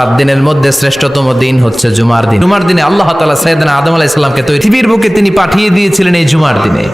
সাত দিনের মধ্যে শ্রেষ্ঠতম দিন হচ্ছে জুমার দিন। জুমার দিনে আল্লাহ তাআলা সাইয়েদনা আদম আলাইহিস সালামকে তো পৃথিবীর বুকে তিনি পাঠিয়ে দিয়েছিলেন এই জুমার দিনে।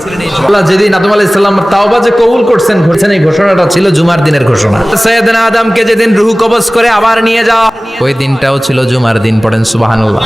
আল্লাহ যেদিন আদম আলাইহিস সালাম তাওবা যে কবুল করছেন ঘটছেন এই ঘোষণাটা ছিল জুমার দিনের ঘোষণা। সাইয়েদনা আদমকে যেদিন রূহ কবজ করে আবার নিয়ে যাওয়া ওই দিনটাও ছিল জুমার দিন, পড়েন সুবহানাল্লাহ।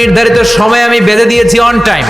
নির্ধারিত সময় আমি বেঁধে দিয়েছি অন টাইম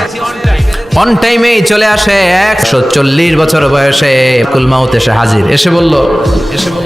অন টাইমেই চলে আসে একশো চল্লিশ বছর বয়সে কুলমাউত এসে হাজির। এসে বলল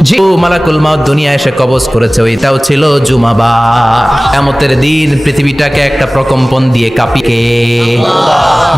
জি ও মালাকুল মাউত দুনিয়া এসে কবজ করেছে, ওইটাও ছিল জুমাবার এমতের দিন পৃথিবীটাকে একটা প্রকম্পন দিয়ে কাঁপিয়ে।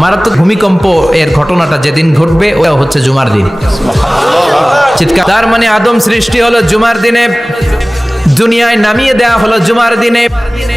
মারাত্মক ভূমিকম্প এর ঘটনাটা যেদিন ঘটবে ওটা হচ্ছে জুমার দিন। চিৎকার। তার মানে আদম সৃষ্টি হলো জুমার দিনে। দুনিয়ায় নামিয়ে দেয়া হলো জুমার দিনে।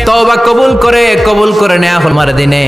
তওবা কবুল করে কবুল করে নেওয়া হলো জুমার দিনে।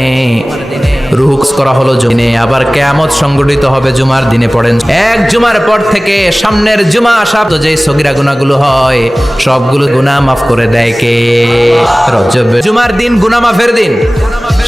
রুহুক্স করা হলো দিনে। আবার কেয়ামত সংগঠিত হবে জুমার দিনে পড়েন। এক জুমার পর থেকে সামনের জুমা আসা তো যে সগিরা গুনাহগুলো হয়, সবগুলো গুনাহ মাফ করে দেয় কে? জুমার দিন গুনাহ মাফের দিন।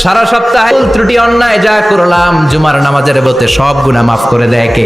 সারা সপ্তাহে ত্রুটি, অন্যায় যা করলাম, জুমার নামাজের বলতে সব গুনাহ মাফ করে দেয় কে?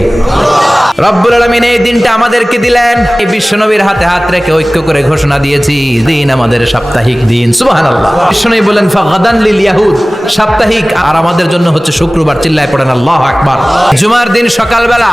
রব্বুল আলামিন এই দিনটা আমাদেরকে দিলেন। এই বিশ্বনবীর হাতে হাত রেখে ঐক্য করে ঘোষণা দিয়েছি, দিন আমাদের সাপ্তাহিক দিন। সুবহানাল্লাহ। বিশ্বনবী বলেন, ফাগাদান লিল ইয়াহুদ। সাপ্তাহিক, আর আমাদের জন্য হচ্ছে শুক্রবার, চিল্লায় পড়েন, আল্লাহু আকবার। জুমার দিন সকালবেলা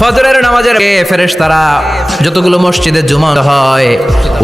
ফজরের নামাজের আগে ফেরেশতারা যতগুলো মসজিদে জুমা হয়,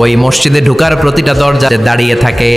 ওই মসজিদে ঢুকার প্রতিটা দরজায় দাঁড়িয়ে থাকে।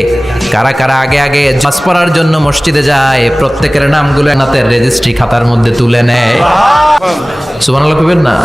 কারা কারা আগে আগে নামাজ পড়ার জন্য মসজিদে যায়, প্রত্যেকের নামগুলো নাতের রেজিস্ট্রি খাতার মধ্যে তুলে নেয়। সুবহানাল্লাহ না?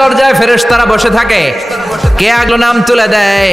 দরজায় ফেরেশ তারা বসে থাকে। কে আগলো নাম তুলে দেয়?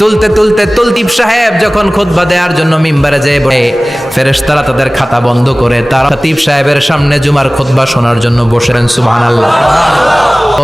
তুলতে তুলতে তুলতিব সাহেব যখন খুতবা দেওয়ার জন্য মিম্বারে যেয়ে বসে, ফেরেশতারা তাদের খাতা বন্ধ করে তারা খতিব সাহেবের সামনে জুমার খুতবা শোনার জন্য বসেন সুবহানাল্লাহ।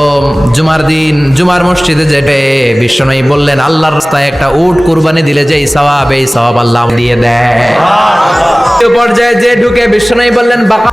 ও, জুমার দিন, জুমার মসজিদে যেতে বিশ্বনবী বললেন, আল্লাহর রাস্তায় একটা উট কুরবানি দিলে যেই সওয়াব, এই সওয়াব আল্লাহ দিয়ে দেয়। পর্যায়ে যে ঢুকে বিশ্বনবী বললেন বাকা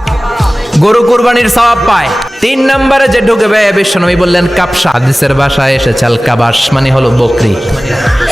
গরু কুরবানির সওয়াব পায়। তিন নম্বরে যে ঢুকবে বিশ্বনবী বললেন কাপসা। হাদিসের ভাষায় এসেছে আল কাবাস মানে হলো বকরি।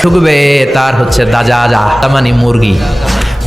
ঢুকবে তার হচ্ছে দাজা তা মানে মুরগি।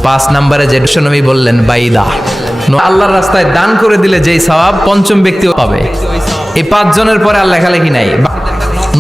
পাঁচ নম্বরে যে বিশ্বনবী বললেন বাইদা। আল্লাহর রাস্তায় দান করে দিলে যেই সওয়াব পঞ্চম ব্যক্তিও পাবে। এই পাঁচ জনের পরে আর লেখালেখি নাই।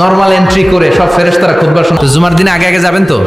নর্মাল এন্ট্রি করে সব ফেরেশতারা খুতবা শুনতে জুমার দিনে আগে আগে যাবেন তো?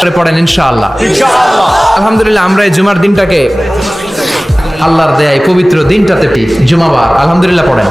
পরে পড়েন ইনশাআল্লাহ। আলহামদুলিল্লাহ আমরা এই জুমার দিনটাকে আল্লাহর দেয় পবিত্র দিনটাতে জুমাবার আলহামদুলিল্লাহ পড়েন।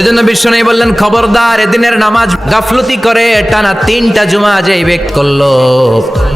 এজন্য বিশ্ব নেই বললেন খবরদার এদিনের নামাজ গাফলতি করে টানা তিনটা জুমা যে ব্যক্তি করল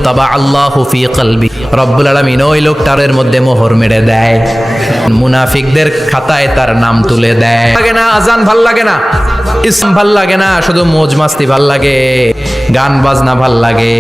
তবা আল্লাহ ফি কলবি। রব্বুল আলামিন ওই লোকটার এর মধ্যে মোহর মেরে দেয়। মুনাফিকদের খাতায় তার নাম তুলে দেয়। লাগে না আজান ভালো লাগে না ইসলাম ভালো লাগে না শুধু মোজ মাস্তি ভালো লাগে গান বাজনা ভালো লাগে।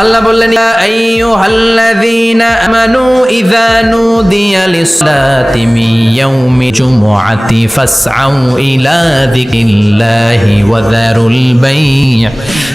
আল্লাহ বললেন ইয়া আইয়ুহাল্লাযীনা আমানু ইযা নুদিয়া للصلاة من يوم الجمعة فاسعوا إلى ذكر الله وذروا البيع.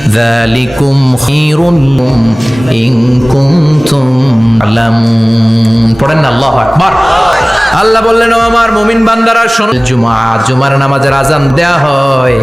ذلكم خير لكم إن كنتم تعلمون. الله أكبر আল্লাহ বললেন, ও আমার মুমিন বান্দারা, শোনো জুমা, জুমার নামাজের আজান দেয়া হয়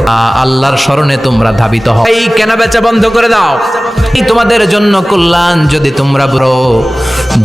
আল্লাহর স্মরণে তোমরা ধাবিত হও। এই কেনা বেচা বন্ধ করে দাও। এই তোমাদের জন্য কল্যাণ যদি তোমরা বড়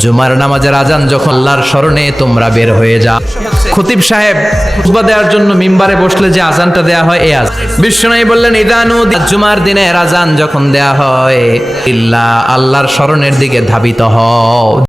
জুমার নামাজের আজান যখন আল্লাহর স্মরণে তোমরা বের হয়ে যাও। খতিব সাহেব খুতবা দেওয়ার জন্য মিম্বারে বসলে যে আজানটা দেয়া হয় এই আজান বিশ্বনবী বললেন ইদানু জুমার দিনের আজান যখন দেয়া হয়, ইল্লা আল্লাহর স্মরণের দিকে ধাবিত হও।